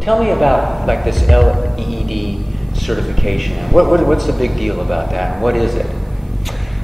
Tell me about like this LEED certification. What, what, what's the big deal about that? What is it?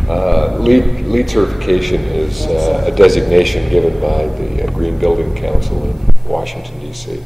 Uh, LEED, LEED certification is uh, a designation given by the uh, Green Building Council in Washington, D.C.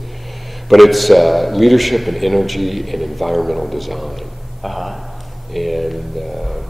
But it's uh, leadership in energy and environmental design. Uh-huh. And uh,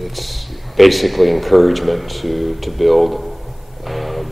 it's basically encouragement to, to build um,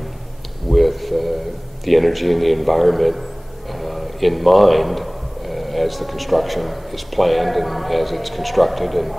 with uh, the energy and the environment in mind uh, as the construction is planned and as it's constructed and,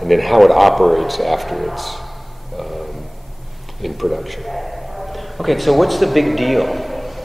and then how it operates after it's um, in production. Okay, so what's the big deal,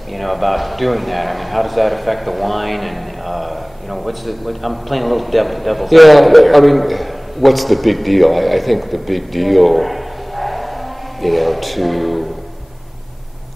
you know, about doing that? I mean, how does that affect the wine and, uh, you know, what's the, what, I'm playing a little devil, devil's Yeah. I mean, what's the big deal? I, I think the big deal, you know, to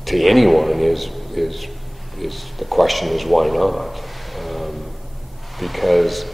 to anyone is is is the question is why not? Um, because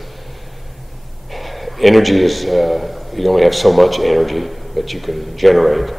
energy is uh, you only have so much energy that you can generate,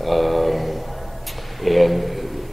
um, and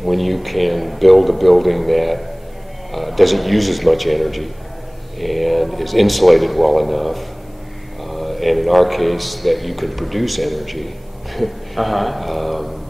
when you can build a building that uh, doesn't use as much energy and is insulated well enough, uh, and in our case, that you can produce energy. Uh-huh. um,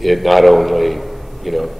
it not only, you know,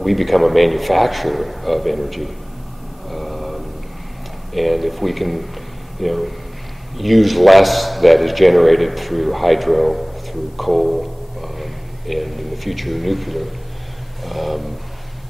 we become a manufacturer of energy, um, and if we can, you know, use less that is generated through hydro, through coal, um, and in the future nuclear, um,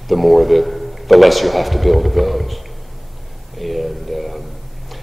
the more that, the less you'll have to build of those. And um,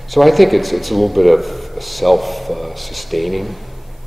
so I think it's it's a little bit of self-sustaining,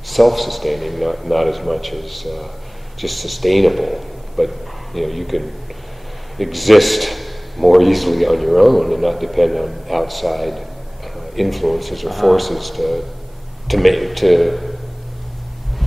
self-sustaining, not not as much as uh, just sustainable, but you know you can exist more easily on your own and not depend on outside uh, influences or forces to to make to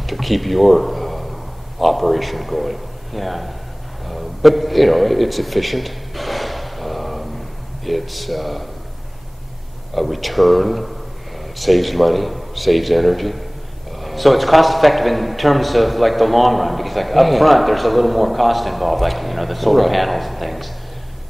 to keep your uh, operation going. Yeah. Um, but you know, it's efficient. Um, it's uh, a return, uh, saves money, saves energy. So it's cost effective in terms of like the long run, because like up Yeah. front, there's a little more cost involved, like, you know, the solar Right. panels and things.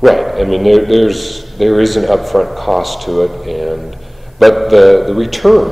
Right. I mean, there, there's there is an upfront cost to it, and but the the return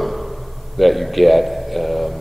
that you get um,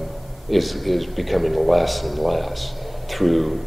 is is becoming less and less through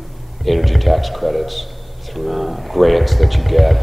energy tax credits, through grants that you get,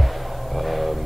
um,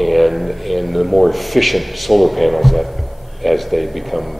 and and the more efficient solar panels that as they become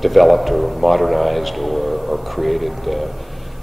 developed or modernized or, or created uh,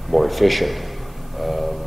more efficient. Um,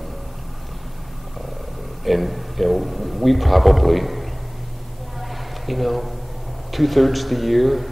uh, and you know, we probably, you know, two thirds of the year,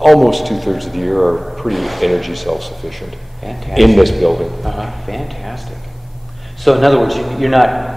almost two thirds of the year are pretty energy self-sufficient in this building. Uh-huh, fantastic. So in other words, you- you're not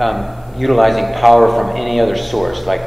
um, utilizing power from any other source, like,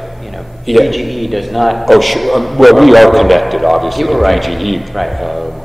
Yeah. PGE does not, Oh, sure. Um, well, we are connected, obviously, to right. PGE. Right. Um,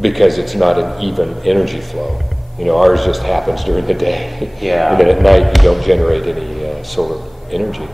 because it's not an even energy flow. You know, ours just happens during the day. Yeah. and then at night, you don't generate any uh, solar energy.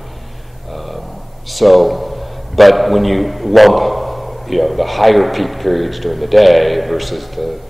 Um, so, but when you lump, you know, the higher peak periods during the day versus the,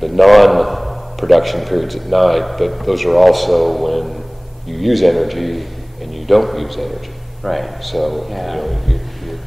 the non-production periods at night, but those are also when you use energy and you don't use energy. Right. So, Yeah. you know,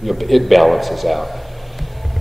you, you, it balances out.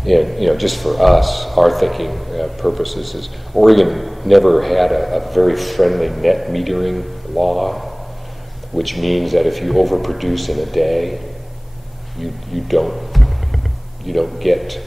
And, you know, just for us, our thinking uh, purposes is Oregon never had a, a very friendly net metering law, which means that if you overproduce in a day, you, you don't, you don't get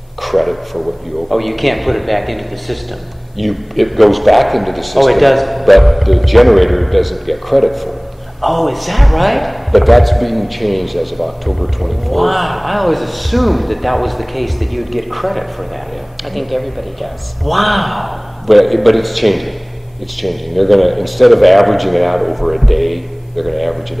credit for what you. Oh, you can't put it back into the system. You, it goes back into the system. Oh, it does? But the generator doesn't get credit for it. Oh, is that right? But that's being changed as of October 24th. Wow, I always assumed that that was the case, that you'd get credit for that. Yeah. I think everybody does. Wow. But, but it's changing. It's changing. They're going to, instead of averaging it out over a day, they're going to average it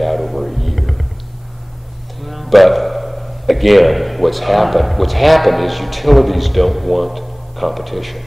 out over a year. But again, what's happened, what's happened is utilities don't want competition.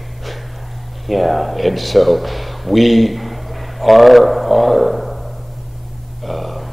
Yeah. And so we, our, our um,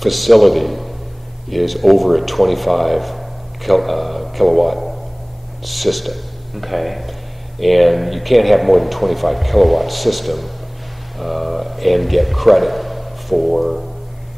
facility is over a 25 kil, uh, kilowatt system. Okay. And you can't have more than 25 kilowatt system uh, and get credit for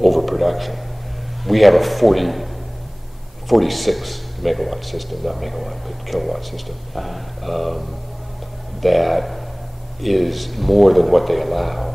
overproduction. We have a 40, 46 megawatt system, not megawatt, but kilowatt system, um, that is more than what they allow.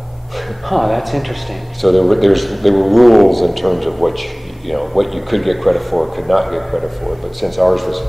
Huh, that's interesting. So there were, there's, there were rules in terms of what, you you know, what you could get credit for, could not get credit for, but since ours was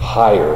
higher,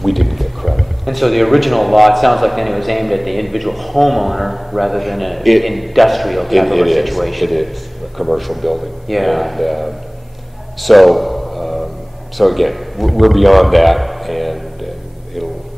we didn't get credit. And so the original law, it sounds like then it was aimed at the individual homeowner rather than an It- industrial It of it a is, situation. it is, a commercial building. Yeah. And, uh, so, um, so again, we're we're beyond that, and and it'll,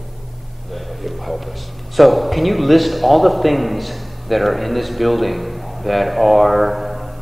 uh, it'll help us. So can you list all the things that are in this building that are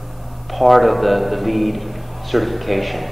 part of the, the LEED certification?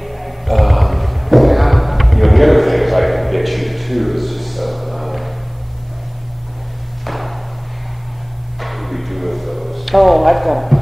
Yeah. You know, the other things I can get you too is just, uh, what do we do with those? Oh, I've got, We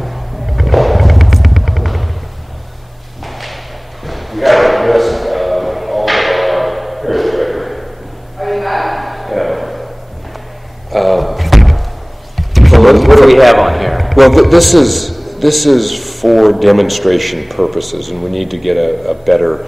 what, what do we have on here? Well, th- this is, this is for demonstration purposes, and we need to get a, a better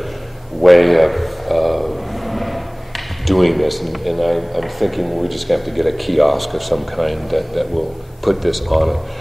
way of, uh, doing this, and, and I, I'm thinking we're just gonna have to get a kiosk of some kind that, that will put this on it.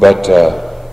But, uh,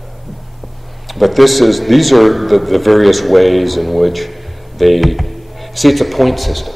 but this is, these are the, the various ways in which they, see, it's a point system.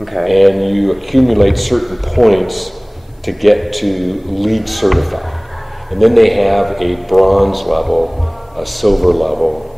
Okay. And you accumulate certain points to get to LEED certified. And then they have a bronze level, a silver level,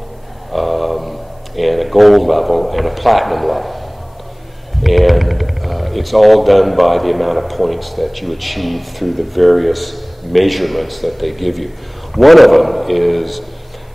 um, and a gold level, and a platinum level. And uh, it's all done by the amount of points that you achieve through the various measurements that they give you. One of them is,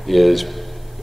is,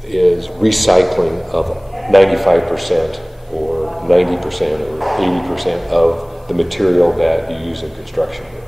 is recycling of 95% or 90% or 80% of the material that you use in construction here.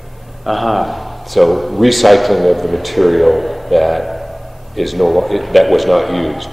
Uh-huh. So recycling of the material that is no, lo- that was not used.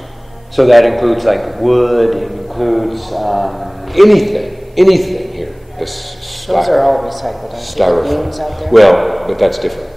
So that includes like wood, it includes, um, Anything, anything here. This those are all recycled, aren't they? The styrofoam. beams out there? Well, but that's different.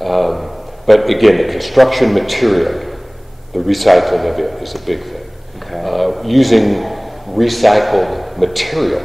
Um, but again, the construction material, the recycling of it is a big thing. Okay. Uh, using recycled material,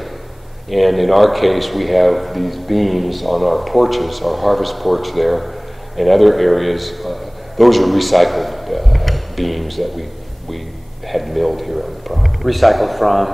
and in our case, we have these beams on our porches, our harvest porch there, and other areas. Uh, those are recycled uh, beams that we we had milled here on the property. recycled from,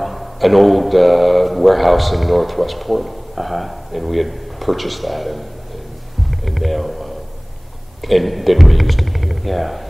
An old uh, warehouse in Northwest Portland uh-huh. and we had purchased that and, and, and now, uh, and then reused it here. Yeah.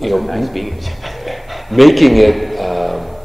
You know, Nice beams. making it um, uh,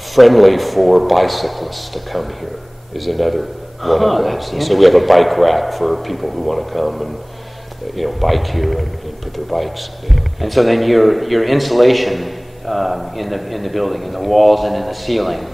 friendly for bicyclists to come here is another one Huh, of those. And so we have a bike rack for people who want to come and, uh, you know, bike here and, and put their bikes down. And so then your, your insulation, um, in the, in the building, in the walls and in the ceiling,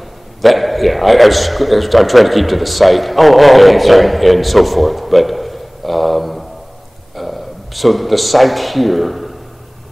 That, yeah, I, I was- I'm trying to keep to the site. Oh, oh, okay, and- sorry. and- And so forth, but, um, uh, so the site here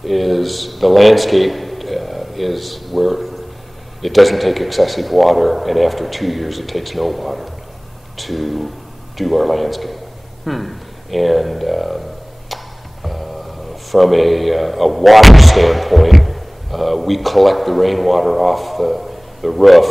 is, the landscape uh, is where it doesn't take excessive water, and after two years, it takes no water to do our landscape. And um, uh, from a, uh, a water standpoint, uh, we collect the rainwater off the, the roof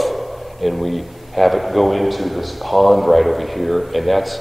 and we have it go into this pond right over here, and that's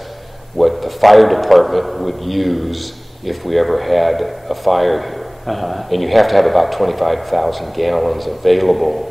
what the fire department would use if we ever had a fire here. Uh-huh. And you have to have about 25,000 gallons available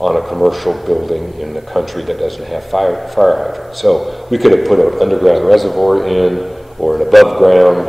on a commercial building in the country that doesn't have fire, fire hydrant. So we could have put an underground reservoir in or an above ground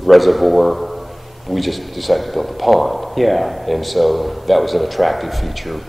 reservoir. We just decided to build a pond. yeah. And so that was an attractive feature.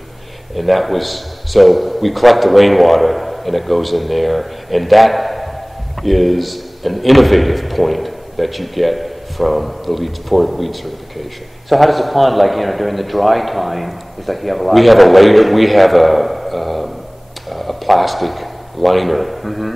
And that was, so we collect the rainwater and it goes in there. And that is an innovative point that you get from the LEED, for LEED certification. So how does the pond, like, you know, during the dry time, it's like you have a lot We of... have a layer, we have a, um, a plastic liner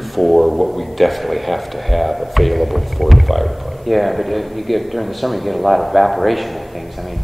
for what we definitely have to have available for the fire department. Yeah, but uh, you get, during the summer, you get a lot of evaporation and things, I mean,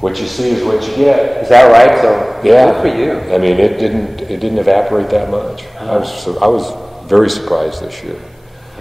What you see is what you get. Is that right? So, Yeah. good for you. I mean, it didn't, it didn't evaporate that much. I was, su- I was very surprised this year.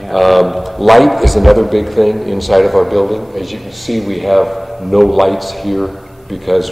Yeah. Um, light is another big thing inside of our building. As you can see, we have no lights here because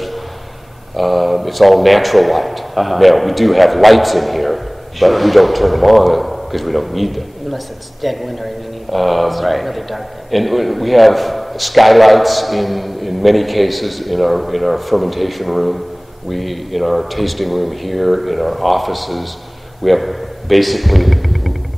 um, it's all natural light. Uh-huh. Now, we do have lights in here, but we don't turn them on because we don't need them. Unless it's dead winter and you need, it's right. really dark. And we- we have skylights in, in many cases in our, in our fermentation room. We, in our tasting room here, in our offices, we have basically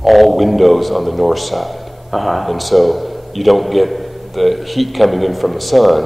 all windows on the north side. Uh-huh. And so you don't get the heat coming in from the sun,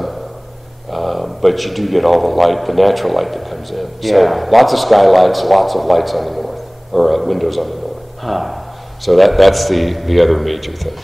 um, but you do get all the light, the natural light that comes in. Yeah. So lots of skylights, lots of lights on the north, or uh, windows on the north. Huh. So that, that's the, the other major thing.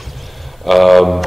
Um,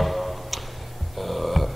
uh,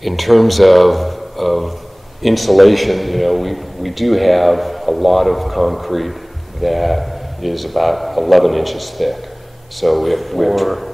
in terms of, of insulation, you know, we, we do have a lot of concrete that is about 11 inches thick. So we have, we have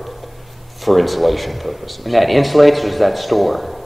For- insulation purposes. And that insulates or does that store?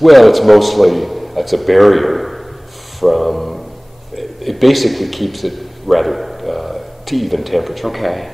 Well, it's mostly, it's a barrier from, it basically keeps it rather uh, to even temperature. Okay.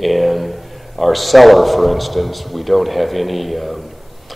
And our cellar, for instance, we don't have any, um,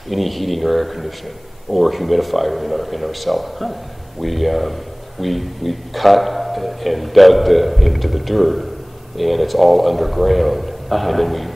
any heating or air conditioning or humidifier in our, in our cellar. We, um, we, we cut and dug the, into the dirt and it's all underground. Uh-huh. And then we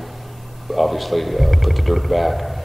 obviously uh, put the dirt back.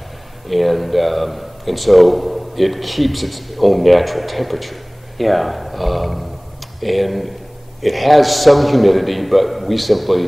And, um, and so it keeps its own natural temperature. Yeah. Um, and it has some humidity, but we simply,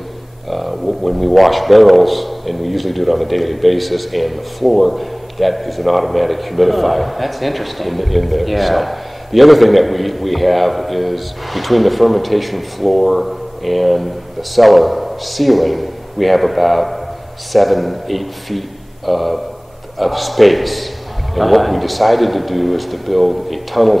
uh, w- when we wash barrels, and we usually do it on a daily basis, and the floor, that is an automatic humidifier That's interesting. in the, in the Yeah. cell. The other thing that we, we have is between the fermentation floor and the cellar ceiling, we have about seven, eight feet of, of space. And what we decided to do is to build a tunnel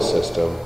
system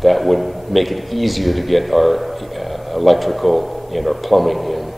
that would make it easier to get our uh, electrical and our plumbing in.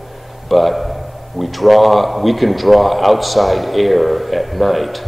But we draw, we can draw outside air at night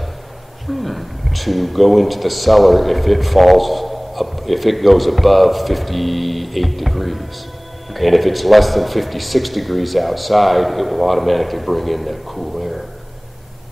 to go into the cellar if it falls, up, if it goes above 58 degrees. And if it's less than 56 degrees outside, it will automatically bring in that cool air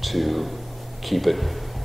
to keep it,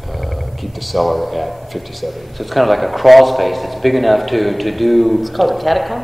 uh, keep the cellar at 57. So it's kind of like a crawl space that's big enough to, to do It's called a catacomb?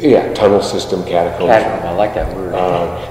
Yeah, tunnel system, catacombs. catacomb. I like that word. Um,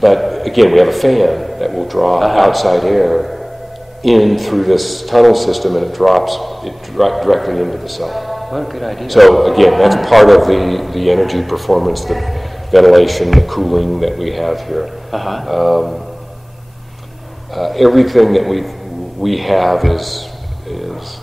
But again, we have a fan that will draw Uh-huh. outside air in through this tunnel system and it drops it dir- directly into the cell. what a good idea. So again, that's part of the, the energy performance, the ventilation, the cooling that we have here. uh-huh. Uh, everything that we, we have is, is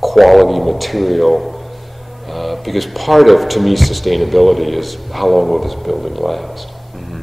quality material, uh, because part of, to me, sustainability is how long will this building last?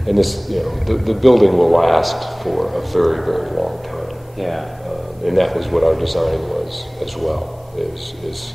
And this, you know, the, the building will last for a very, very long time. yeah. And that was what our design was as well, is, is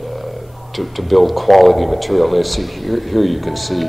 uh, to, to build quality material. And see, here, here you can see,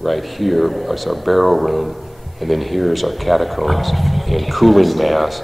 right here is our barrel room, and then here's our catacombs and cooling mass.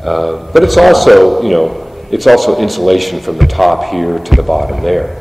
Uh, but it's also, you know, it's also insulation from the top here to the bottom there.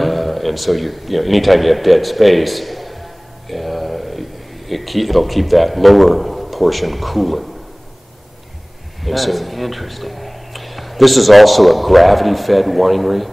Uh, and so you, you know, anytime you have dead space, uh, it keep, it'll keep that lower portion cooler. That's so interesting. this is also a gravity-fed winery,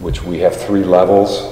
which we have three levels,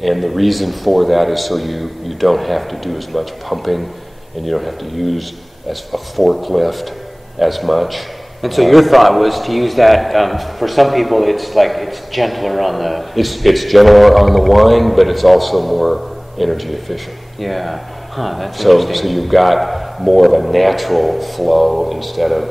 and the reason for that is so you, you don't have to do as much pumping, and you don't have to use as a forklift as much. And so your thought was to use that, um, for some people, it's like, it's gentler on the, It's, it's gentler on the wine, but it's also more energy efficient. yeah. Huh, So, so you've got more of a natural flow instead of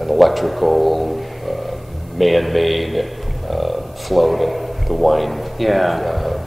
an electrical, uh, man-made uh, flow to the wine Yeah,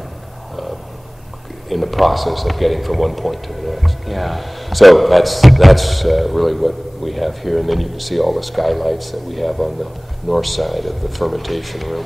in the process of getting from one point to the next. yeah. So that's, that's uh, really what we have here, and then you can see all the skylights that we have on the north side of the fermentation room.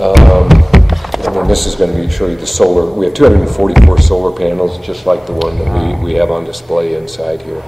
Um, And then this is going to be, show you the solar, we have 244 solar panels, just like the one that we, we have on display inside here.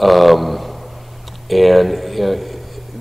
Um, And uh,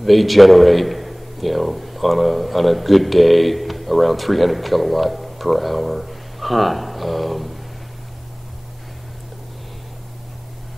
they generate, you know, on a, on a good day, around 300 kilowatt per hour. Huh.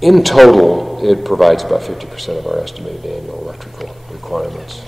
In total, it provides about 50% of our estimated annual electrical requirements.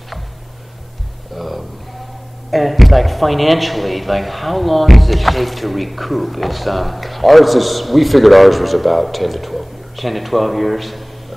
And like financially, like how long does it take to recoup? Is um, Ours is, we figured ours was about 10 to 12 years. 10 to 12 years?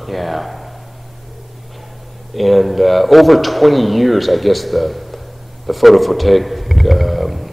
Yeah. And uh, over 20 years, I guess the, the photovoltaic um,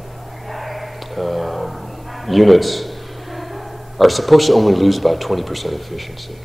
um, units are supposed to only lose about 20% efficiency.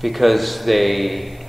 Because they,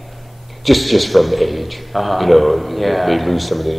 Just, just from age, Uh-huh. you know, Yeah. they lose some of the,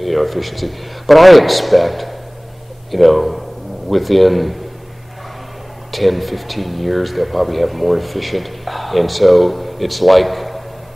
you know, efficiency. But I expect, you know, within 10, 15 years, they'll probably have more efficient. And so it's like,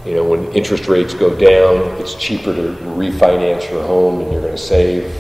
you know, when interest rates go down, it's cheaper to refinance your home and you're going to save,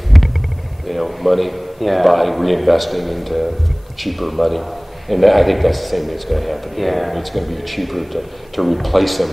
you know, money Yeah. by reinvesting into cheaper money. And I think that's the same thing that's going to happen. here. Yeah. It's going to be cheaper to, to replace them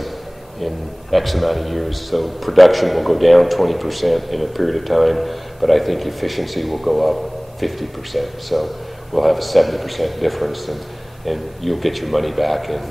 in X amount of years. So production will go down 20% in a period of time, but I think efficiency will go up 50%. So we'll have a 70% difference and, and you'll get your money back in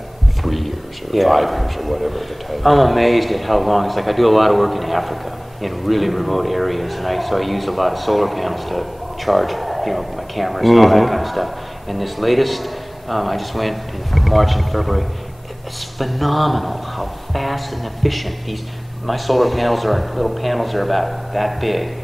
three years or Yeah. five years or whatever the time. I'm amazed at how long, it's like I do a lot of work in Africa, in really remote areas, and I, so I use a lot of solar panels to charge, you know, my cameras and all that Mhm. kind of stuff. And this latest, um, I just went in March and February, it's phenomenal how fast and efficient these, my solar panels are, little panels are about that big.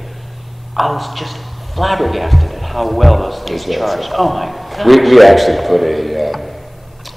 I was just flabbergasted at how well those things Yes, yes. charge. Oh my gosh. We, we actually put a, um,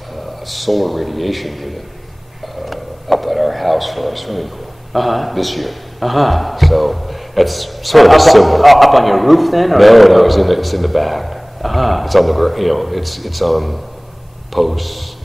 uh, solar radiation unit uh, up at our house for our swimming pool Uh-huh, this year. uh-huh. So that's sort of a Up, similar. up, up on your roof then? or- No, no, it's in the, it's in the back. Uh-huh. It's on the, you know, it's, it's on posts.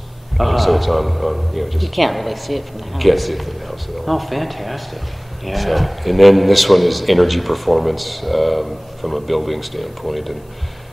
And So it's on, on, you know, just, You can't really see it from the house. You can't see it from the house at all. Oh, fantastic. So, Yeah. and then this one is energy performance um, from a building standpoint, and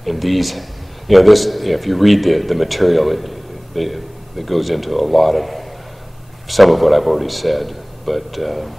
and these, you know, this if you read the the material, it, it, it goes into a lot of some of what I've already said, but um,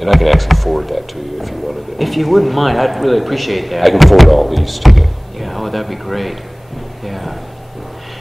and I can actually forward that to you if you wanted to. If you wouldn't mind, I'd really appreciate that. I can forward all these to you. Yeah, oh, that'd be great. Yeah.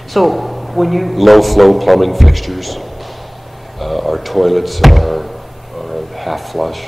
So, when you, Low flow plumbing fixtures. Uh, our toilets are, are half flush.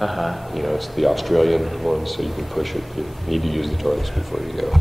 uh-huh, You know, it's the Australian one, so you can push it. You need to use the toilets before you go.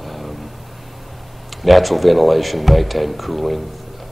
Um, Natural ventilation, nighttime cooling,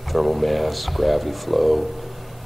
thermal mass, gravity flow,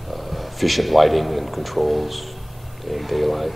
uh, efficient lighting and controls, and daylight,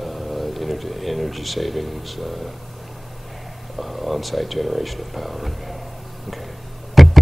uh, energy, energy savings, uh, uh, on-site generation of power.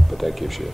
But that gives you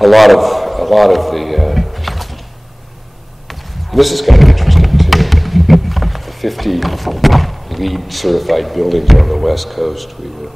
a lot of, a lot of the, uh, this is kind of interesting too. The 50 LEED certified buildings on the west coast, we were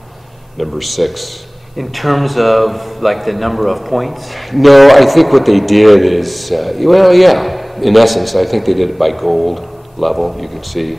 number six. in terms of like the number of points? No, I think what they did is, uh, well, yeah, in essence, I think they did it by gold level. You can see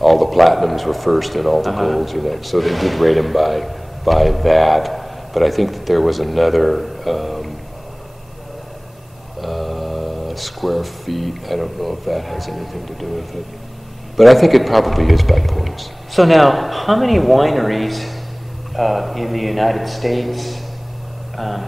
all the platinums were first and all the Uh-huh. golds are next. So they did rate them by, by that. But I think that there was another um, uh, square feet. I don't know if that has anything to do with it. But I think it probably is by points. So now, how many wineries uh, in the United States, um,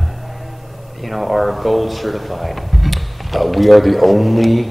you know, are gold certified? Uh, we are the only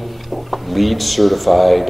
LEED certified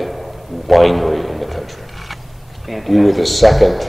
winery in the country. We were the second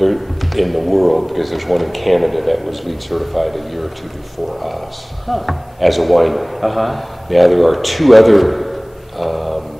there in the world because there's one in Canada that was LEED certified a year or two before us Huh. as a winery. Uh-huh. Now there are two other um,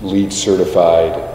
LEED certified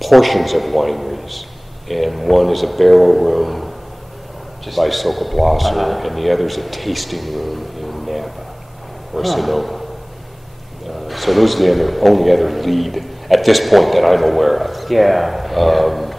portions of wineries, and one is a barrel room Just- by Sokol Blosser, Uh-huh. and the other is a tasting room in Napa or Huh. Sonoma. Uh, so those are the other, only other LEED at this point that I'm aware of. Yeah. Um,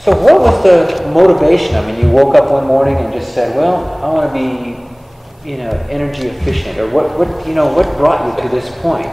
So what was the motivation? I mean, you woke up one morning and just said, well, I want to be, you know, energy efficient, or what, what, you know, what brought you to this point?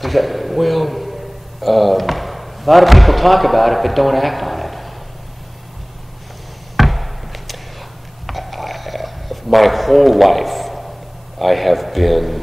Because well, um, a lot of people talk about it but don't act on it. my whole life, I have been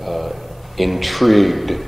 uh, intrigued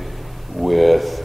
with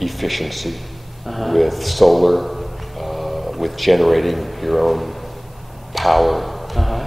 efficiency, with solar, uh, with generating your own power.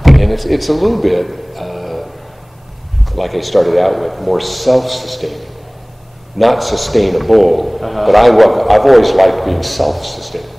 And it's, it's a little bit, uh, like I started out with, more self-sustaining. Not sustainable, but I, I've always liked being self-sustaining.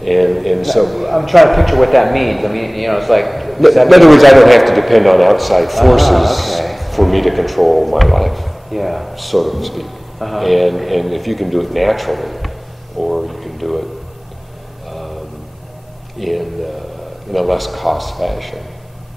And, and so, I'm trying to picture what that means. I mean, you know, it's like. in other words, I don't have to depend on outside forces okay. for me to control my life Yeah, so to speak. And, and if you can do it naturally, or you can do it um, in, uh, in a less cost fashion,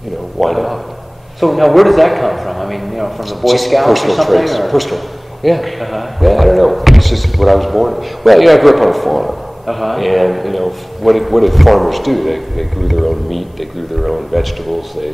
you know, why not? so now where does that come from? I mean, you know, from the Boy Just Scouts or personal something? traits, or- Personal, yeah. Uh-huh. Yeah, I don't know. It's just what I was born. Well, you know, I grew up on a farm. Uh-huh. And, you know, what did, what did farmers do? They, they grew their own meat, they grew their own vegetables, they,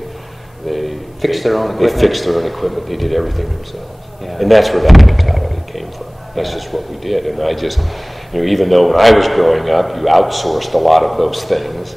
they. Fixed they- their own They fixed their own equipment, they did everything themselves. Yeah. And that's where that mentality came from. That's Yeah. just what we did. And I just, you know, even though when I was growing up, you outsourced a lot of those things,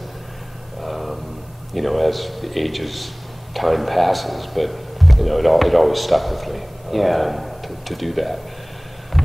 um, you know, as the ages, time passes, but, you know, it all, it always stuck with me. um, Yeah. To, to do that.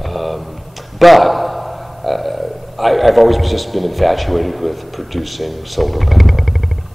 Um, but uh, I, I've always just been infatuated with producing solar power.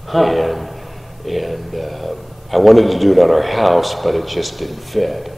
Huh. And, and uh, I wanted to do it on our house, but it just didn't fit.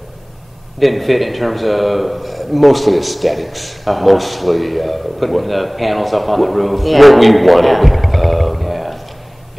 Didn't fit in terms of Mostly aesthetics, Uh-huh. mostly uh, putting what, the panels up on the roof? Yeah. what we wanted. Yeah. Um, Yeah.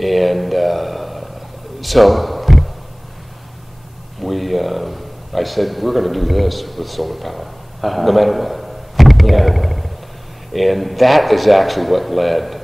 And uh, so we, uh, I said, we're going to do this with solar power, Uh-huh. no matter what. Yeah. And that is actually what led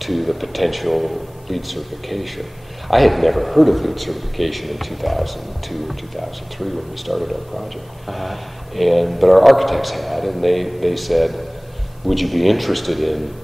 to the potential LEED certification. I had never heard of LEED certification in 2002 or 2003 when we started our project. Uh-huh. And, but our architects had, and they, they said, would you be interested in,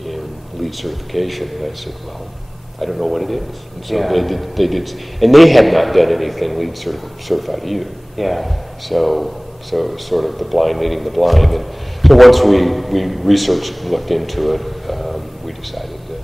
in LEED certification? And I said, well, I don't know what it is. And so Yeah. they did, they did, and they had not done anything certi- certified either. Yeah. So, so it was sort of the blind leading the blind. And so once we, we researched and looked into it, um, we decided that,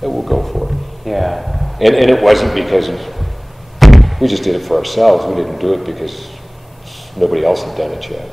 that we'll go for it. Yeah. And, and it wasn't because we just did it for ourselves. We didn't do it because nobody else had done it yet.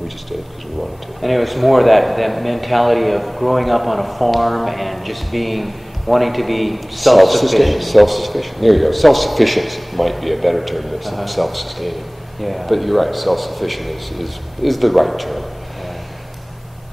We just did it because we wanted to. And it was more that, that mentality of growing up on a farm and just being, wanting to be self-sufficient. Self-sufficient. There you go. Self-sufficient might be a better term than Uh-huh. self-sustaining. Yeah. But you're right. Self-sufficient is, is, is the right term.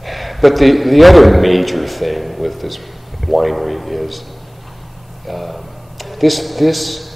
Yeah. But the, the other major thing with this winery is um, this, this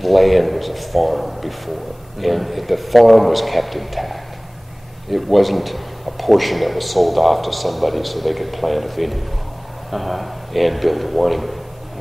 land was a farm before, and it- the farm was kept intact. It wasn't a portion that was sold off to somebody so they could plant a vineyard Uh-huh. and build a winery.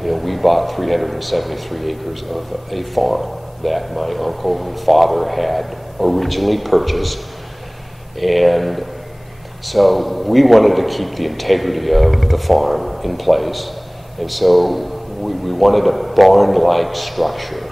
You know, we bought 373 acres of a farm that my uncle and father had originally purchased. And so we wanted to keep the integrity of the farm in place. And so we, we wanted a barn-like structure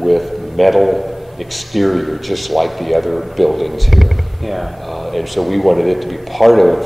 with metal exterior, just like the other buildings here. Yeah. Uh, and so we wanted it to be part of,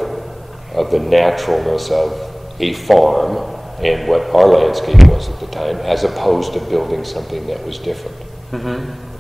of the naturalness of a farm and what our landscape was at the time, as opposed to building something that was different.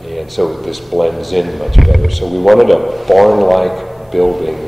And so this blends in much better. So we wanted a barn-like building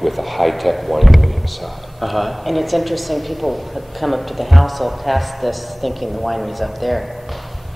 with a high-tech winery inside. Uh-huh. And it's interesting, people come up to the house, they'll pass this thinking the winery's up there.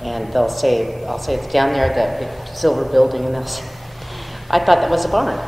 And they'll say, I'll say it's down there, that big silver building, and they'll say, I thought that was a barn.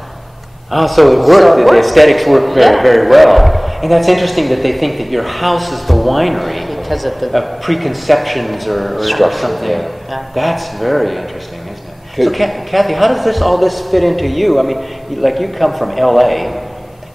Oh, so it So worked. it the worked. aesthetics work very, Yeah. very well. And that's interesting that they think that your house is the winery. Because of the- of preconceptions or, or something. yeah. Yeah. That's very interesting, isn't it? So, Good. Ca- Cathy, how does this all this fit into you? I mean, like you come from L.A.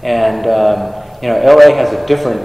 and um, you know L.A. has a different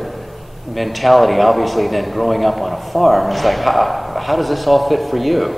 mentality, obviously, than growing up on a farm. It's like how, how does this all fit for you?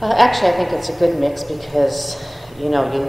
Uh, actually, I think it's a good mix because, you know, you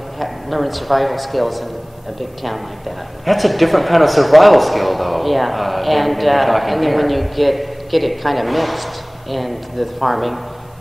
learn survival skills in a big town like that. That's a different kind of survival skill, though. Yeah, uh, than- and, than uh, and then when you get, get it kind of mixed in the farming,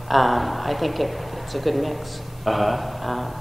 um, I think it, it's a good mix. Uh-huh. Uh,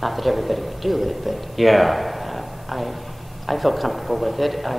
Not that everybody would do it, but Yeah. uh, I, I feel comfortable with it. I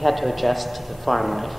had to adjust to the farm life.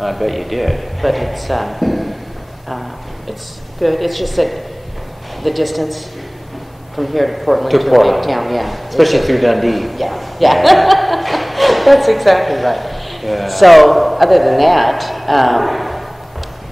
I bet you did. but it's, um, uh, it's good. It's just that the distance from here to Portland To to a Portland. big town, yeah. Especially through Dundee. Yeah, yeah. That's exactly right. Yeah. So, other than that, um,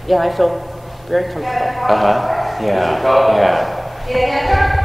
yeah, I feel very comfortable. Uh-huh, yeah, yeah.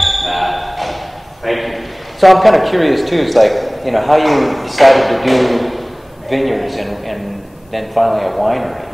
Thank you. So I'm kind of curious too, is like, you know, how you decided to do vineyards and, and then finally a winery.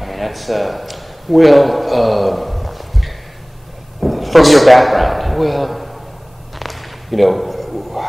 I mean, that's, uh, Well, from your background. well, you know,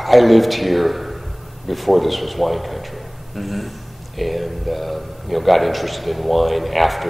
I lived here before this was wine country. And, uh, you know, got interested in wine after,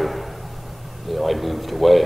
you know, I moved away.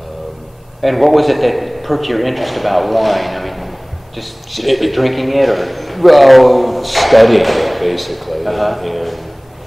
Um, And what was it that perked your interest about wine? I mean, just, just the drinking it or? Well, studying it basically, Uh-huh. and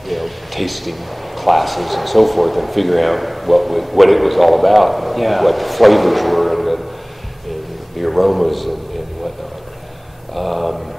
you know, tasting classes and so forth, and figuring out what what it was all about, and Yeah. what the flavors were, and the, and the aromas and, and whatnot. Um,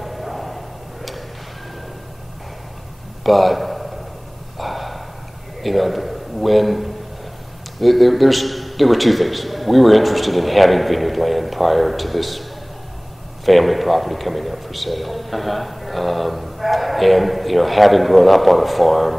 but uh, you know, when there- there's there were two things. We were interested in having vineyard land prior to this family property coming up for sale. Uh-huh. And, you know, having grown up on a farm,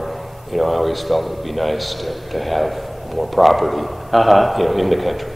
you know, I always felt it would be nice to, to have more property, Uh-huh. you know, in the country.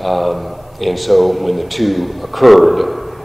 Um, and so when the two occurred,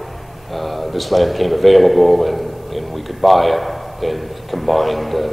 uh, this land came available and, and we could buy it, and combined uh,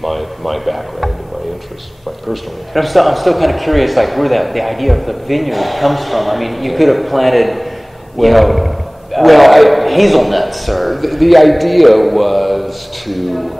my, my background and my interests, my personal interests. I'm still, I'm still kind of curious, like, where that, the idea of the vineyard comes from. I mean, you could have planted, you Well- uh, well, I- hazelnuts or, The, the idea was to,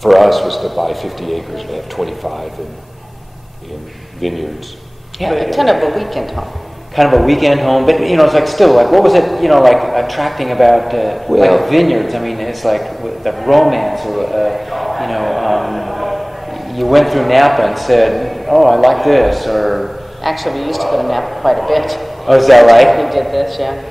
for us, was to buy 50 acres and have 25 in, in vineyards. Yeah, but kind of a weekend home. kind of a weekend home, but you know, it's like still like what was it, you know, like attracting about uh, Well- like vineyards? I mean, it's like the romance, or uh, you know, um, you went through Napa and said, "Oh, I like this," or Actually, we used to go to Napa quite a bit. "Oh, is that right?" We did this, yeah.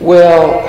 Well,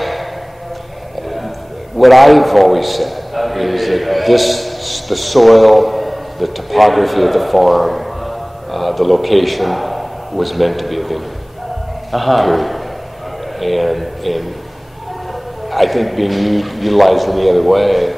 what I've always said is that this, the soil, the topography of the farm, uh, the location was meant to be a vineyard. Uh huh. period. And, and I think being u- utilized any other way,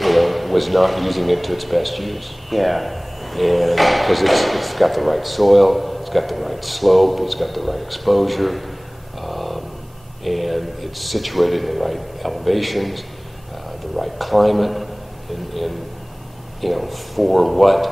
you know, was not using it to its best use. Yeah. And because it's, it's got the right soil, it's got the right slope, it's got the right exposure, um, and it's situated in the right elevations, uh, the right climate, and, and, you know, for what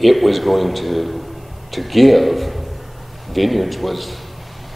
it was going to, to give, vineyards was,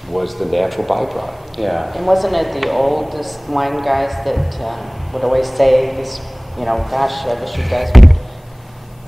was the natural byproduct. Yeah. And wasn't it the oldest wine guys that uh, would always say this, you know, gosh, I wish you guys would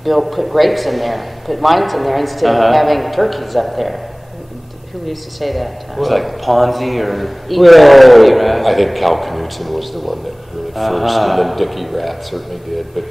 build, put grapes in there, put wines in there instead Uh-huh. of having turkeys up there? Who used to say that? It was like Ponzi or Eat Well, I think Cal Knudsen was the one that really first, Uh-huh. and then Dick Erath certainly did. But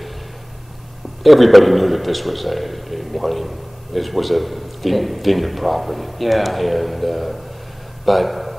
everybody knew that this was a, a wine, this was a vine- vineyard property. Yeah. And uh, but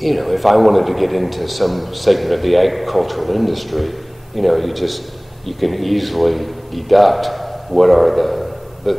you know, if I wanted to get into some segment of the agricultural industry, you know, you just you can easily deduct what are the the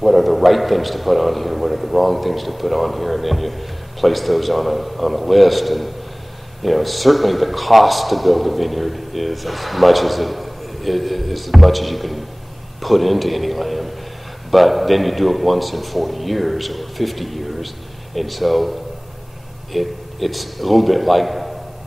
what are the right things to put on here, what are the wrong things to put on here, and then you place those on a on a list. And you know, certainly the cost to build a vineyard is as much as it is as much as you can put into any land. But then you do it once in 40 years or 50 years, and so it it's a little bit like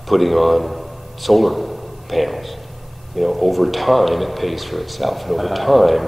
putting on solar panels. You know, over time it pays for itself, and over time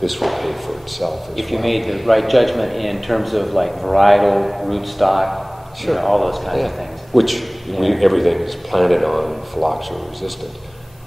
this will pay for itself. As if you made the right judgment in terms of like varietal, rootstock, you Sure. know, all those kinds Yeah. of things. Which we, everything is planted on phylloxera resistant.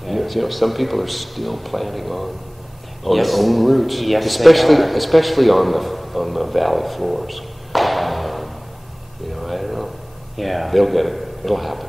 Yeah. You, know, you know, some people are still planting on on Yes. their own roots, Yes, especially especially on the on the valley floors. Um, you know, I don't know. Yeah. They'll get it. It'll happen.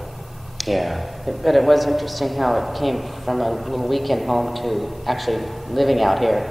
Yeah. But it was interesting how it came from a little weekend home to actually living out here.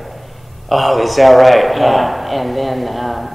Oh, is that right? Yeah, and then um,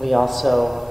we also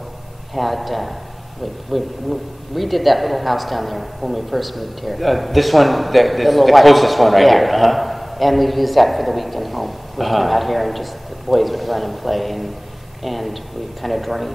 had uh, We, we we redid that little house down there when we first moved here. Uh, this one, the, the, The the closest one right yeah. here. Uh-huh. And we used that for the weekend home. Come Uh-huh. out here and just, the boys would run and play and, and we'd kind of dream.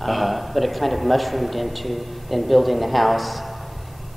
Um, Uh-huh. But it kind of mushroomed into, then building the house.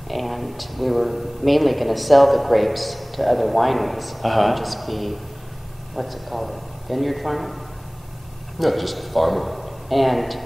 And we were mainly going to sell the grapes to other wineries. Uh-huh. And just be, what's it called, vineyard farming? No, just farming. And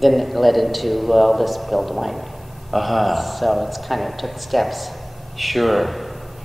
then it led into, well, let's build a winery. Uh-huh. So it's kind of took steps. Sure.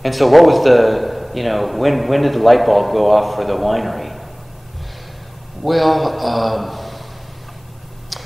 And so what was the, you know, when, when did the light bulb go off for the winery? Well, um,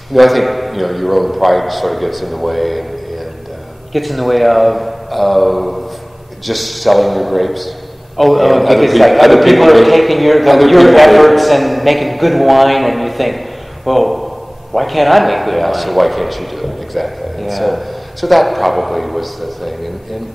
you know, I think, you know, your own pride sort of gets in the way and, and uh, Gets in the way of, of just selling your grapes. oh, oh because like other people are make- taking your, your people make- efforts and making good wine and you think, well, why can't I make good Yeah, wine? so why can't you do it? Exactly. And Yeah. So, so that probably was the thing. And, and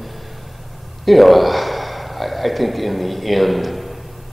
you know, uh, I, I think in the end,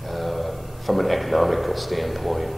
uh, from an economical standpoint,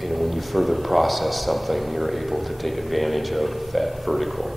you know, when you further process something, you're able to take advantage of that vertical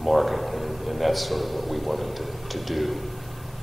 market, and, and that's sort of what we wanted to, to do.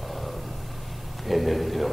Um, and then, you know,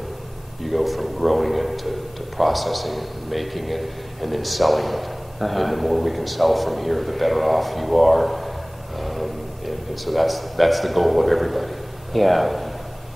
you go from growing it to, to processing it and making it and then selling it. Uh-huh. And the more we can sell from here, the better off you are. Um, and, and so that's, that's the goal of everybody. Yeah.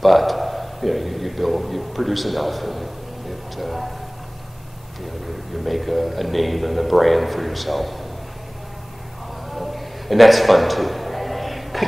But, you know, you, you build, you produce enough and it, it uh, you know, you, you make a, a name and a brand for yourself. And that's fun too.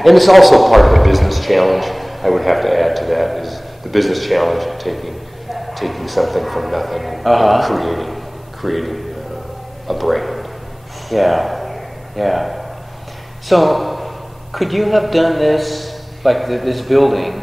And it's also part of the business challenge. I would have to add to that is the business challenge of taking, taking something from nothing and Uh-huh. creating, creating uh, a brand. Yeah, yeah. So, could you have done this, like th- this building,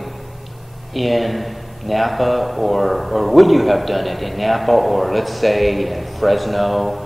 in Napa, or or would you have done it in Napa, or let's say in Fresno,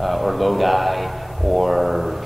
uh, or Lodi, or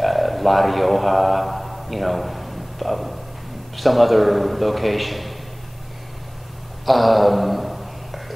uh, La Rioja, you know, uh, some other location? Um,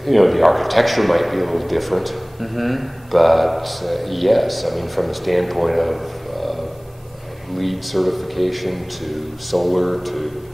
you know, the architecture might be a little different. Mm-hmm. But uh, yes, I mean, from the standpoint of uh, LEED certification to solar to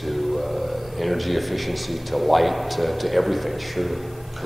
to uh, energy efficiency to light to, to everything, sure.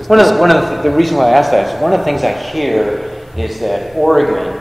One of the, one of the, the reason why I ask that is one of the things I hear is that Oregon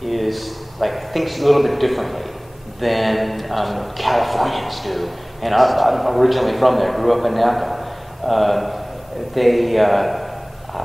is like thinks a little bit differently than um, Californians do. And I, I'm originally from there, grew up in Napa. Uh, they uh,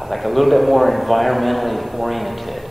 like a little bit more environmentally oriented,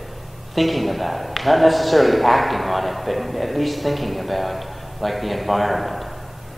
thinking about it, not necessarily acting on it, but at least thinking about like the environment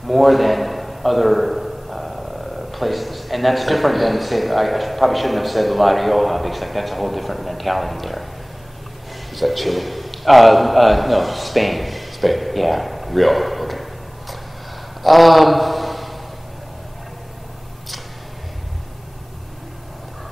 more than other uh, places. And that's different than, say, I, I probably shouldn't have said La Rioja because like, that's a whole different mentality there. Is that Chile? Uh, uh, no, Spain. Spain? Yeah. Real? Okay. Um,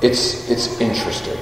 it's it's interesting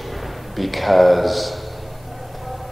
because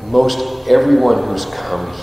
most everyone who's come,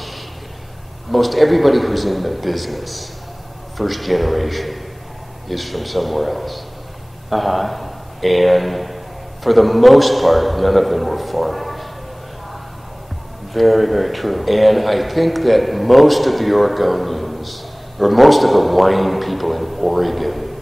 most everybody who's in the business, first generation, is from somewhere else, Uh huh. and for the most part, none of them were farmers. Very, very true. And I think that most of the Oregonians, or most of the wine people in Oregon,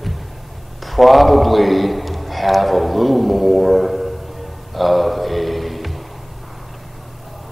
probably have a little more of a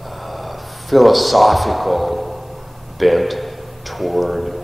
uh, philosophical bent toward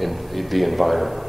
in, the environment.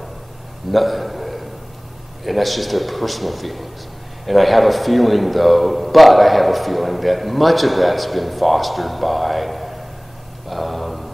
And that's just their personal feelings. And I have a feeling, though, but I have a feeling that much of that's been fostered by um,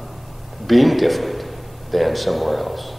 being different than somewhere else.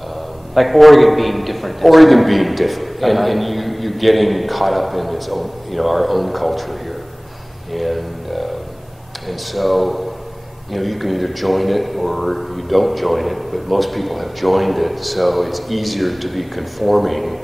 Um, Like Oregon being different. Oregon being different, and, Uh-huh. and you, you getting caught up in its own, you know, our own culture here. And, uh, and so, you know, you can either join it or you don't join it, but most people have joined it, so it's easier to be conforming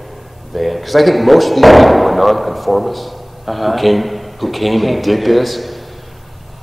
than, because I think most of these people were nonconformists Uh-huh. who came, who came and did this,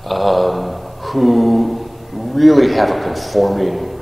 um, who really have a conforming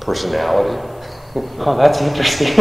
personality. Oh, that's interesting.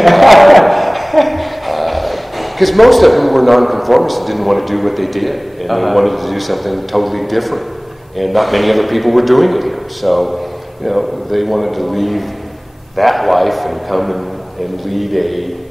Because most of them were nonconformists and didn't want to do what they did, and Uh-huh. they wanted to do something totally different. And not many other people were doing it here. So, you know, they wanted to leave that life and come and, and lead a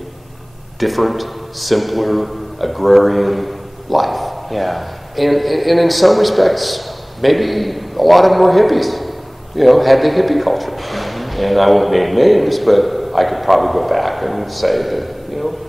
different, simpler, agrarian life. Yeah. And, and, and in some respects, maybe a lot of them were hippies, you know, had the hippie culture. Mm-hmm. And I won't name names, but I could probably go back and say that, you know,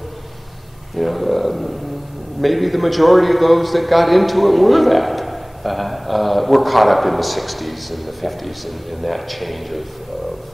you know, um, maybe the majority of those that got into it were that. Uh-huh. Uh, were caught up in the 60s and the 50s and, and that change of, of,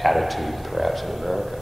attitude, perhaps, in America.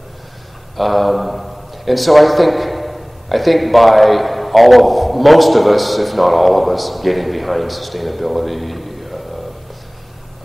Um, and so I think, I think by all of, most of us, if not all of us, getting behind sustainability, uh,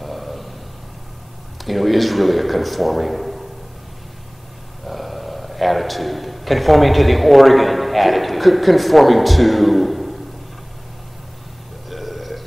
uh, you know, is really a conforming uh, attitude. Conforming to the Oregon attitude. C- conforming to uh,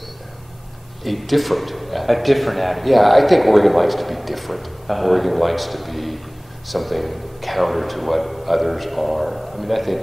a different attitude. A different attitude. Yeah, I think Oregon likes to be different. Uh-huh. Oregon likes to be something counter to what others are. I mean, I think,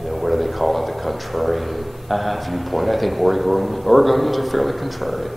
you know, what do they call it, the contrarian uh-huh. viewpoint. I think Oregon, Oregonians are fairly contrarian.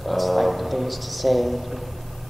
It's um, like they used to say,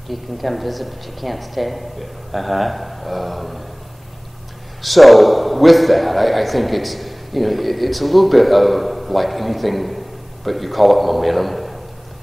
you can come visit, but you can't stay. Yeah. Uh-huh. Um, so with that, I, I, think it's, you know, it, it's a little bit of like anything, but you call it momentum.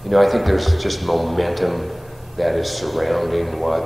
You know, I think there's just momentum that is surrounding what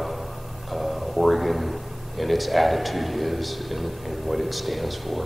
uh, Oregon and its attitude is and, and, what it stands for.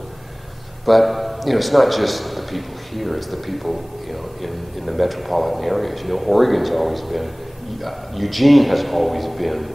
But, you know, it's not just the people here, it's the people, you know, in, in the metropolitan areas. You know, Oregon's always been, uh, Eugene has always been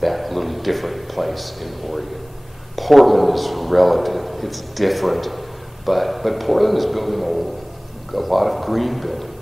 that little different place in Oregon. Portland is relative, it's different, but, but Portland is building a, a lot of green buildings.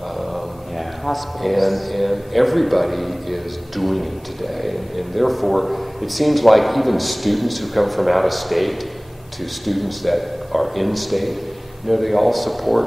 Um, yeah. Hospitals. And, and everybody is doing it today. And, and, therefore, it seems like even students who come from out of state to students that are in state, you know, they all support,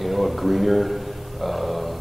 you know, a greener um,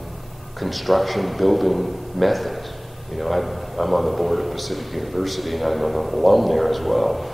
construction building methods. You know, I, I'm on the board of Pacific University and I'm an alum there as well.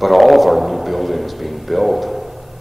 But all of our new buildings being built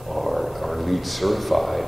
are, are LEED certified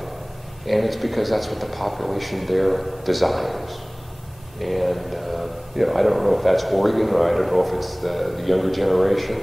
and it's because that's what the population there desires. And, uh, you know, I don't know if that's Oregon or I don't know if it's the, the younger generation,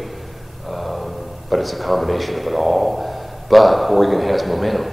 um, but it's a combination of it all. But Oregon has momentum.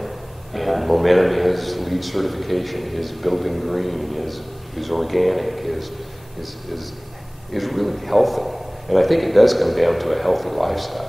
And momentum is LEED certification, is building green, is, is organic, is, is, is, is really healthy. And I think it does come down to a healthy lifestyle.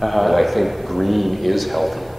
Uh-huh. And I think green is healthier.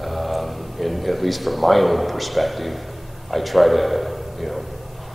Um, and at least from my own perspective, I try to, you know,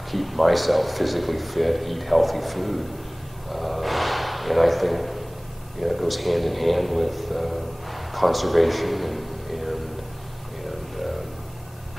keep myself physically fit, eat healthy food, uh, and I think you know, it goes hand in hand with uh, conservation and, and, and uh,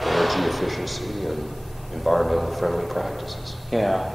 energy efficiency and environmental friendly practices. Yeah.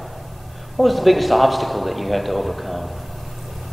What was the biggest obstacle that you had to overcome?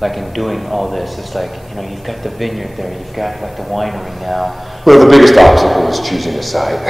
Like in doing all this, it's like, you know, you've got the vineyard there, you've got like the winery now. Well, the biggest obstacle is choosing a site.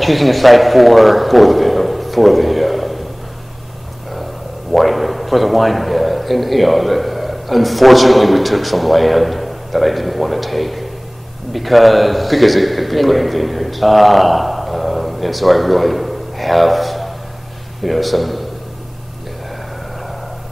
choosing a site for? For the, for the uh, uh, winery. For the winery. Yeah, and you know, the, unfortunately we took some land that I didn't want to take. Because? Because it could be put in vineyards. Ah. Um, and so I really have, you know, some, uh,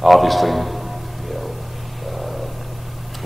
obviously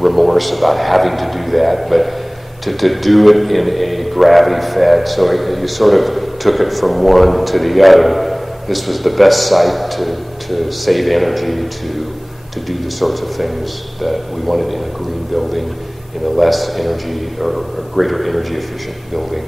remorse about having to do that, but to, to do it in a gravity fed, so you sort of took it from one to the other. This was the best site to, to save energy, to, to do the sorts of things that we wanted in a green building, in a less energy or, or greater energy efficient building.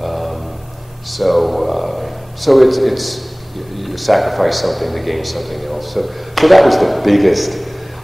Um, so, uh, so it's, it's you sacrifice something to gain something else. So, so that was the biggest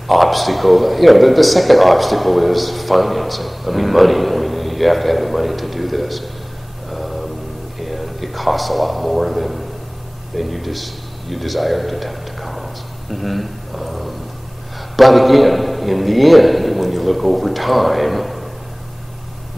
obstacle. You know, the, the second obstacle is financing. I mean, mm-hmm. money. I mean, you have to have the money to do this, um, and it costs a lot more than than you just you desire to to cost. Mm-hmm. Um, but again, in the end, when you look over time,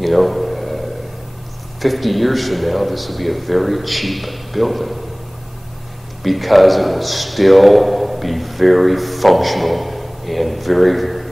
you know, uh, 50 years from now, this will be a very cheap building because it will still be very functional and very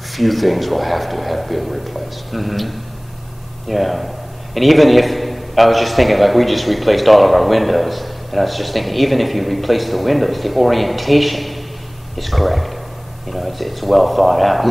few things will have to have been replaced. Mm-hmm. Yeah, and even if I was just thinking, like, we just replaced all of our windows, and I was just thinking, even if you replace the windows, the orientation is correct. You know, it's, it's well thought out.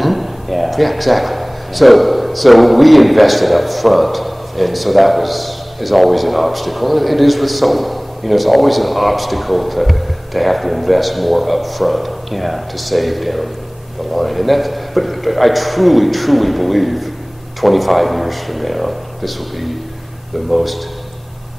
Yeah. Yeah, exactly. So, so we invested up front, and so that was, is always an obstacle. It is with solar. You know, it's always an obstacle to, to have to invest more up front Yeah. to save down the line. And that, but I truly, truly believe 25 years from now, this will be the most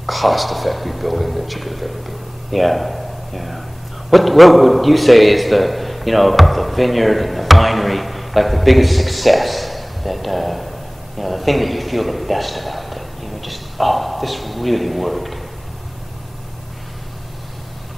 cost-effective building that you could have ever built. Yeah, yeah. What, what would you say is the, you know, the vineyard and the winery, like the biggest success that, uh, you know, the thing that you feel the best about that, you know, just, oh, this really worked.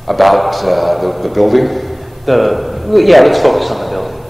About uh, the, the building, The, yeah, let's focus on the building.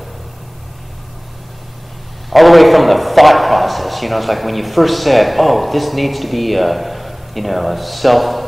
All the way from the thought process, you know, it's like when you first said, oh, this needs to be a, you know, a self,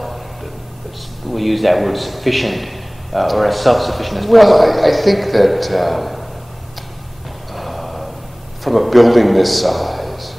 we'll use that word sufficient, uh, or as self-sufficient as possible. Well, I, I think that um, uh, from a building this size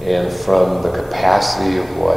and from the capacity of what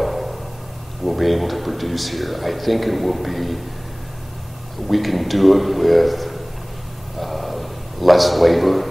we'll be able to produce here, I think it will be, we can do it with uh, less labor.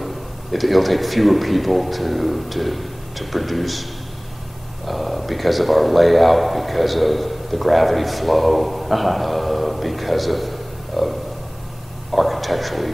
It, it'll take fewer people to, to, to produce uh, because of our layout, because of the gravity flow, Uh-huh. uh, because of, of architecturally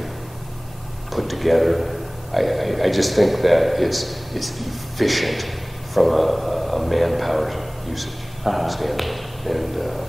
put together. I, I, I just think that it's, it's efficient from a, a manpower usage Uh-huh. standpoint. And uh,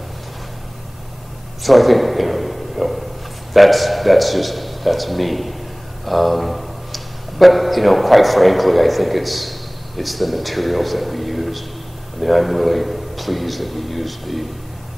so I think, you know, that's, that's just, that's me. Um, but, you know, quite frankly, I think it's, it's the materials that we used. I mean, I'm really pleased that we used the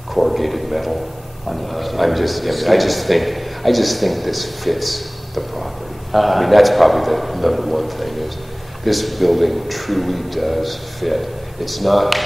corrugated metal. Uh. I'm just, I, I just think, I just think this fits the property. I Uh-huh. mean, that's probably the number one thing is, this building truly does fit. It's not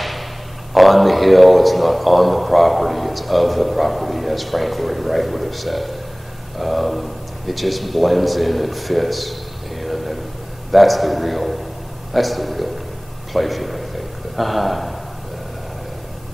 on the hill, it's not on the property, it's of the property, as Frank Lloyd Wright would have said. Um, it just blends in, it fits, and, and that's the real, that's the real pleasure, I think. That, Uh-huh.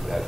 that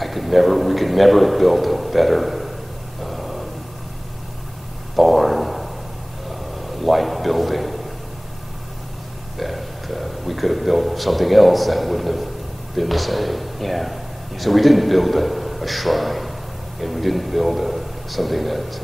I could never, we could never have built a better um, barn, uh, like building. That uh, we could have built something else that wouldn't have been the same. Yeah. yeah. So we didn't build a, a shrine, and we didn't build a, something that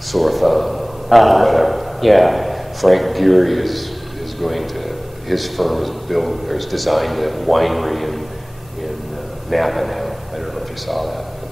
sore thumb Uh-huh. whatever. Yeah. Frank Gehry is, is going to, his firm has built, or has designed a winery in, in uh, Napa now. I don't know if you saw that. But,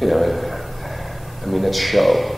you know, I mean, that's show.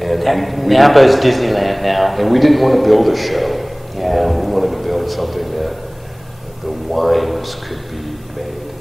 And That- we- we- Napa is Disneyland now. And we didn't want to build a show. You Yeah. know, We wanted to build something that the wines could be made.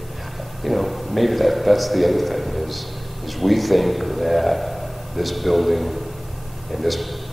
You know, maybe that, that's the other thing is, is we think that this building and this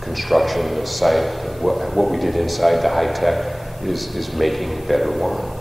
construction, the site, what, what we did inside the high tech is, is making better wine.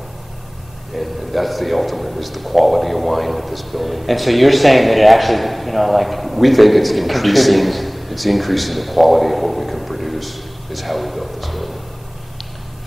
And that's the ultimate, is the quality of wine that this building. And so you're saying that it actually, you know, like, We think it's increasing, Contributes. it's increasing the quality of what we can produce is how we built this building.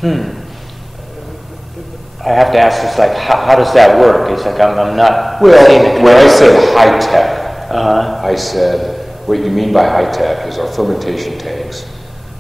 hmm. I have to ask this, like, how, how does that work? It's like, I'm, I'm not Well, when I said high tech, Uh-huh. I said, what you mean by high tech is our fermentation tanks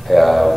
have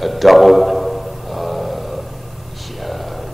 a double uh, uh,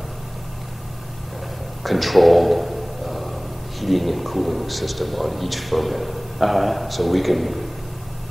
controlled um, heating and cooling system on each ferment. Uh-huh. So we can,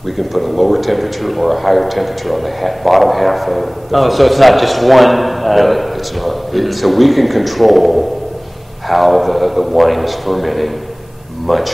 we can put a lower temperature or a higher temperature on the ha- bottom half of the Oh, so it's not just one, no, uh, it's not. It- So we can control how the, the wine is fermenting much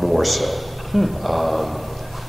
more so. Um,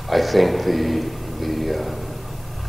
I think the, the, uh,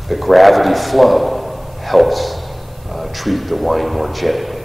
the gravity flow helps uh, treat the wine more gently.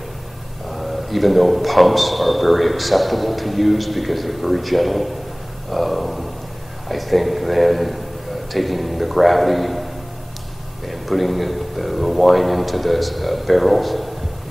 Uh, even though pumps are very acceptable to use because they're very gentle, um, I think then uh, taking the gravity and putting the, the, the wine into the uh, barrels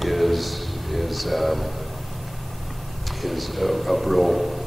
is is um, is a, a real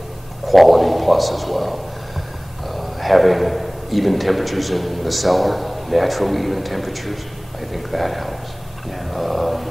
quality plus as well. Uh, having even temperatures in the cellar, natural even temperatures, I think that helps. yeah. Um,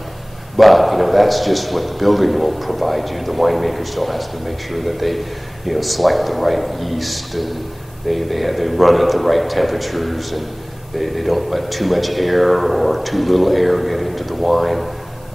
But, you know, that's just what the building will provide you. The winemaker still has to make sure that they, you know, select the right yeast and they, they, have- they run at the right temperatures and they, they don't let too much air or too little air get into the wine.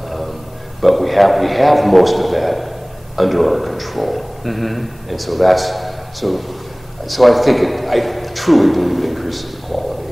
Um, But we have, we have most of that under our control. Mm-hmm. And so that's, so, so I think it, I truly believe it increases the quality.